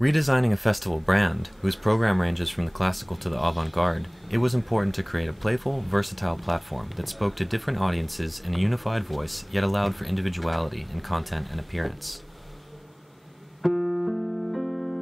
Redesigning a festival brand, whose program ranges from the classical to the avant garde, it was important to create a playful, versatile platform that spoke to different audiences in a unified voice, yet allowed for individuality in content and appearance.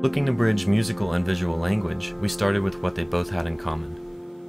Looking to bridge musical and visual language, we started with what they both had in common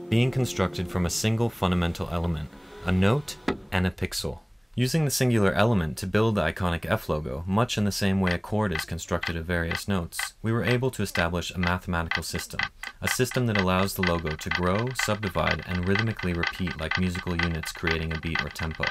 being constructed from a single fundamental element, a note and a pixel. Using the singular element to build the iconic F logo, much in the same way a chord is constructed of various notes, we were able to establish a mathematical system, a system that allows the logo to grow, subdivide, and rhythmically repeat like musical units creating a beat or tempo.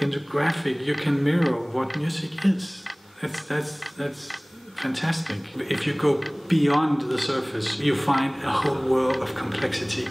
In the graphic, you can mirror what music is. That's, that's, that's fantastic. If you go beyond the surface, you find a whole world of complexity.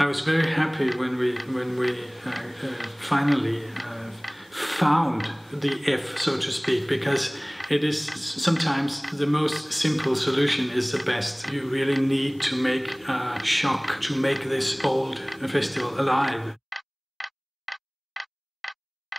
I was very happy when we when we uh, uh, finally uh, found the F, so to speak, because it is sometimes the most simple solution is the best. You really need to make a shock to make this old festival alive.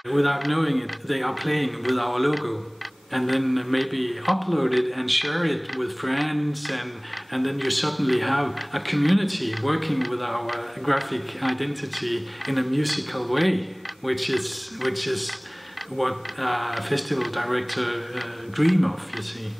Without knowing it, they are playing with our logo and then maybe upload it and share it with friends and and then you suddenly have a community working with our graphic identity in a musical way which is which is what a festival director uh, dream of you see.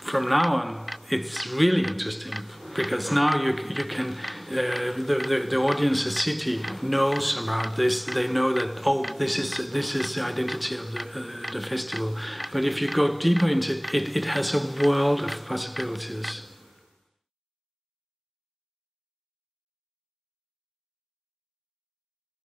From now on it's really interesting because now you, you can uh, the, the, the audience the city knows about this they know that oh this is this is the identity of the, uh, the festival. But if you go deeper into it, it it has a world of possibilities